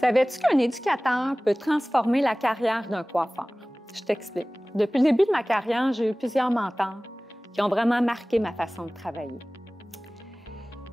Savais-tu qu'un éducateur peut transformer la carrière d'un coiffeur? Je t'explique. Depuis le début de ma carrière, j'ai eu plusieurs mentors qui ont vraiment marqué ma façon de travailler.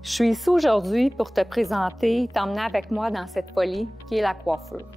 Je suis ici aujourd'hui pour te présenter, t'emmener avec moi dans cette folie qui est la coiffure.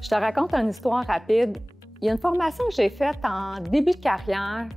Je te raconte une histoire rapide. Il y a une formation que j'ai faite en début de carrière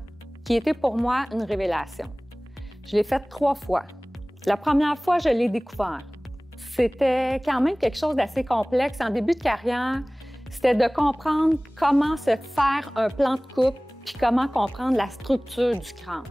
qui était pour moi une révélation. Je l'ai faite trois fois. La première fois, je l'ai découvert. C'était quand même quelque chose d'assez complexe. En début de carrière, c'était de comprendre comment se faire un plan de coupe puis comment comprendre la structure du crâne.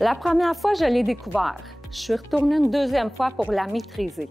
La première fois, je l'ai découvert. Je suis retournée une deuxième fois pour la maîtriser.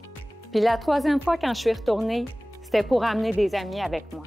Puis la troisième fois, quand je suis retournée, c'était pour amener des amis avec moi.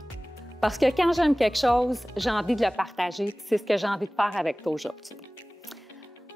Parce que quand j'aime quelque chose, j'ai envie de le partager. C'est ce que j'ai envie de faire avec toi aujourd'hui.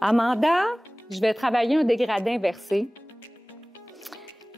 Amanda, je vais travailler un dégradé inversé.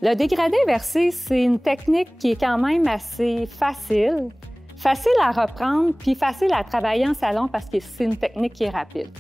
Le dégradé inversé, c'est une technique qui est quand même assez facile, facile à reprendre, puis facile à travailler en salon parce que c'est une technique qui est rapide.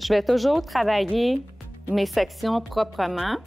Je vais toujours travailler mes sections proprement,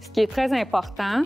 ce qui est très important.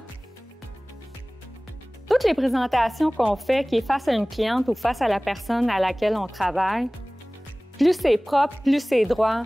Toutes les présentations qu'on fait, qui est face à une cliente ou face à la personne à laquelle on travaille, plus c'est propre, plus c'est droit,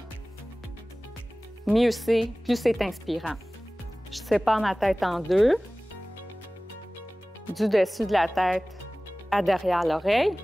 mieux c'est, plus c'est inspirant. Je sépare ma tête en deux, du dessus de la tête à derrière l'oreille.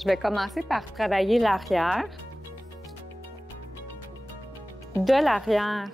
Je vais commencer par travailler l'arrière. De l'arrière,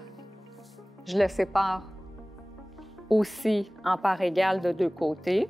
je le sépare aussi en part égale de deux côtés.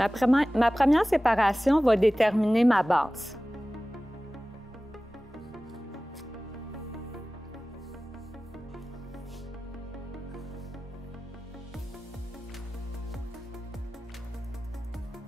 Ma, première séparation va déterminer ma base.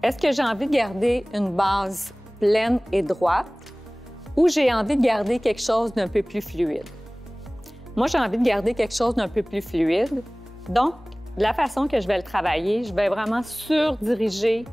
Est-ce que j'ai envie de garder une base pleine et droite ou j'ai envie de garder quelque chose d'un peu plus fluide? Moi, j'ai envie de garder quelque chose d'un peu plus fluide. Donc, la façon que je vais le travailler, je vais vraiment surdiriger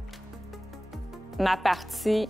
ma partie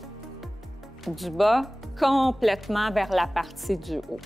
du bas complètement vers la partie du haut.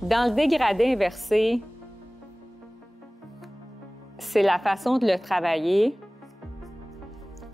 Dans le dégradé inversé, c'est la façon de le travailler.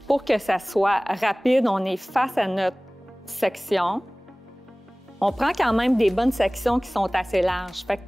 Pour que ça soit rapide, on est face à notre section. On prend quand même des bonnes sections qui sont assez larges. Fait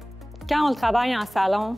quand on le travaille en salon,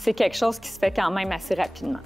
c'est quelque chose qui se fait quand même assez rapidement.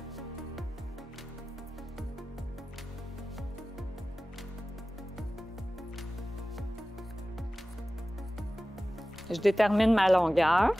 Je détermine ma longueur.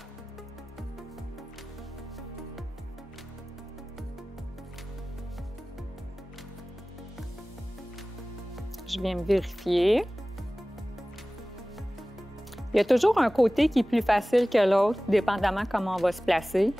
Je viens me vérifier. Il y a toujours un côté qui est plus facile que l'autre, dépendamment comment on va se placer.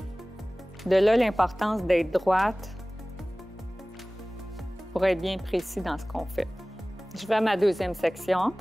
De là, l'importance d'être droite pour être bien précis dans ce qu'on fait. Je vais à ma deuxième section.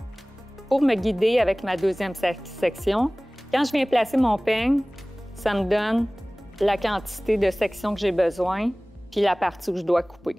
Pour me guider avec ma deuxième section, quand je viens placer mon peigne, ça me donne la quantité de sections que j'ai besoin, puis la partie où je dois couper.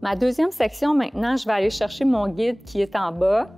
Ma deuxième section, maintenant, je vais aller chercher mon guide qui est en bas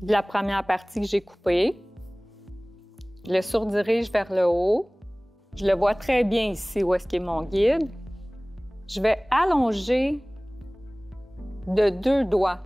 de la première partie que j'ai coupée. Je le surdirige vers le haut. Je le vois très bien ici où est-ce qu'est mon guide. Je vais allonger de deux doigts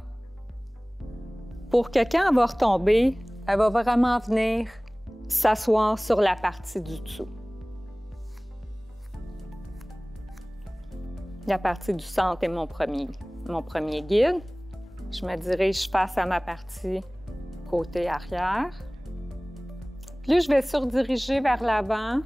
pour que quand elle va retomber, elle va vraiment venir s'asseoir sur la partie du dessous. La partie du centre est mon premier, mon premier guide. Je me dirige face à ma partie côté arrière. Plus je vais surdiriger vers l'avant,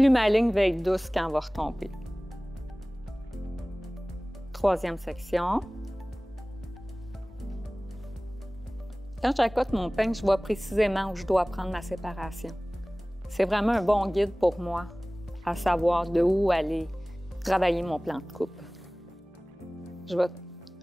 plus ma ligne va être douce quand elle va retomber. Troisième section. Quand j'accote mon peigne, je vois précisément où je dois prendre ma séparation. C'est vraiment un bon guide pour moi à savoir de où aller travailler mon plan de coupe. Je vais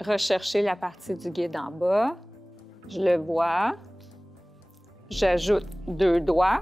rechercher la partie du guide en bas. Je le vois. J'ajoute deux doigts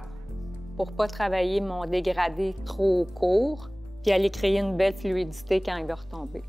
pour pas travailler mon dégradé trop court, puis aller créer une belle fluidité quand il va retomber.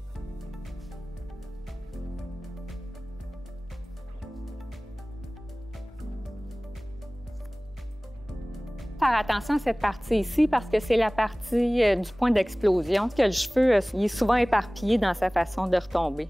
Faire attention à cette partie ici parce que c'est la partie euh, du point d'explosion que le cheveu euh, il est souvent éparpillé dans sa façon de retomber.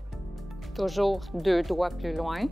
Toujours deux doigts plus loin.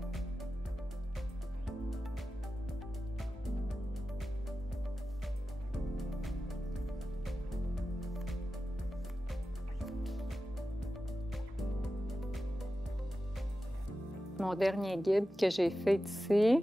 Mon dernier guide que j'ai fait ici.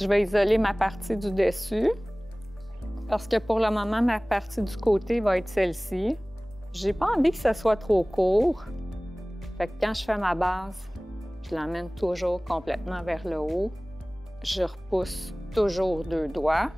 Je vais isoler ma partie du dessus parce que pour le moment, ma partie du côté va être celle-ci. J'ai pas envie que ce soit trop court. Fait que quand je fais ma base, je l'emmène toujours complètement vers le haut. Je repousse toujours deux doigts.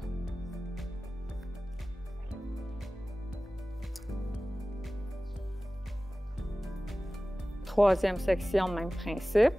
Troisième section, même principe.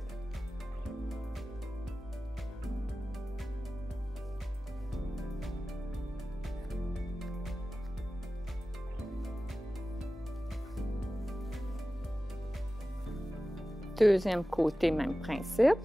Deuxième côté, même principe.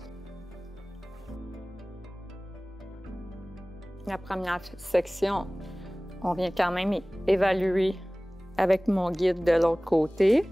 La première section, on vient quand même évaluer avec mon guide de l'autre côté.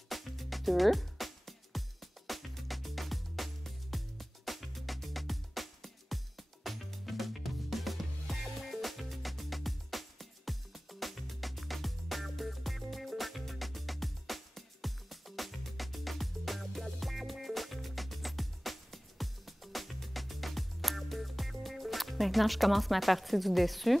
Maintenant, je commence ma partie du dessus.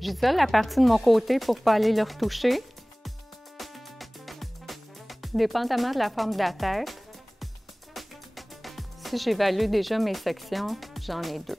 J'isole la partie de mon côté pour ne pas aller le retoucher. Dépendamment de la forme de la tête, si j'évalue déjà mes sections, j'en ai deux.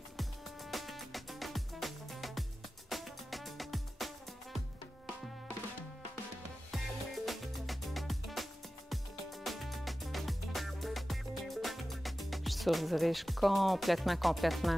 Je surdirige complètement, complètement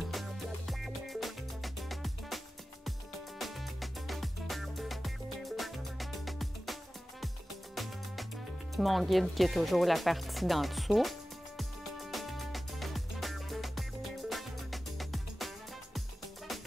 mon guide qui est toujours la partie d'en dessous.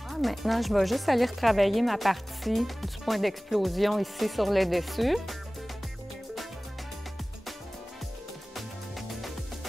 Ah, maintenant, je vais juste aller retravailler ma partie du point d'explosion ici sur le dessus.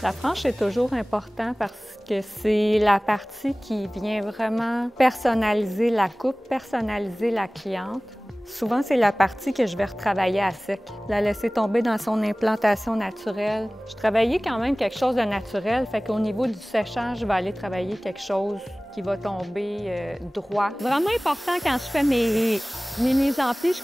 La frange est toujours important parce que c'est la partie qui vient vraiment personnaliser la coupe, personnaliser la cliente. Souvent, c'est la partie que je vais retravailler à sec, la laisser tomber dans son implantation naturelle. Je travaillais quand même quelque chose de naturel, fait qu'au niveau du séchage, je vais aller travailler quelque chose qui va tomber euh, droit. Vraiment important quand je fais mes, mes mises en je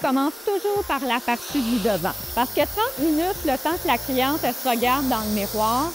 commence toujours par la partie du devant. Parce que 30 minutes, le temps que la cliente elle se regarde dans le miroir,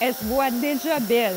elle se voit déjà belle.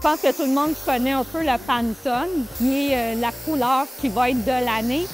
Pense que tout le monde connaît un peu le Pantone, qui est euh, la couleur qui va être de l'année.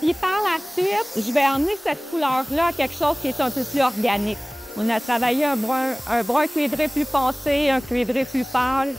Puis par la suite, je vais emmener cette couleur-là à quelque chose qui est un peu plus organique. On a travaillé un brun, un brun cuivré plus foncé, un cuivré plus pâle.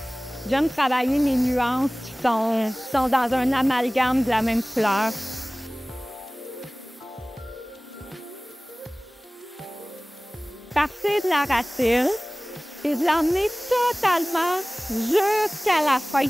J'aime travailler mes nuances qui sont, sont dans un amalgame de la même couleur. Partir de la racine, et de l'emmener totalement jusqu'à la fin.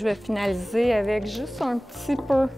Je vais finaliser avec juste un petit peu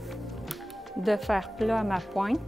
de fer plat à ma pointe.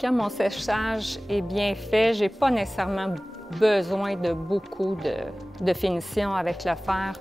Quand mon séchage est bien fait, j'ai pas nécessairement besoin de beaucoup de, de finition avec le fer.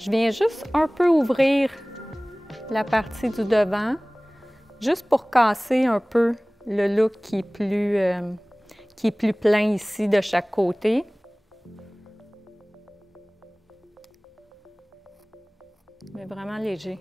Je viens juste un peu ouvrir la partie du devant, juste pour casser un peu le look qui est plus, euh, qui est plus plein ici de chaque côté. Mais vraiment léger.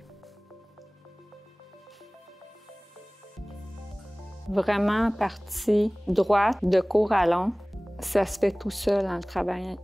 Vraiment partie droite de court à long. Ça se fait tout seul en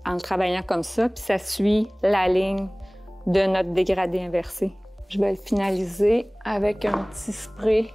en travaillant comme ça, puis ça suit la ligne de notre dégradé inversé. Je vais le finaliser avec un petit spray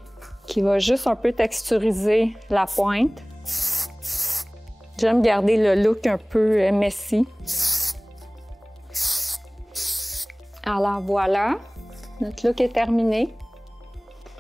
qui va juste un peu texturiser la pointe. J'aime garder le look un peu euh, messy. Alors voilà, notre look est terminé.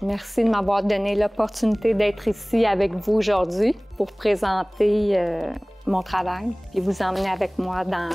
Merci de m'avoir donné l'opportunité d'être ici avec vous aujourd'hui pour présenter euh, mon travail et vous emmener avec moi dans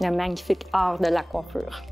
le magnifique art de la coiffure.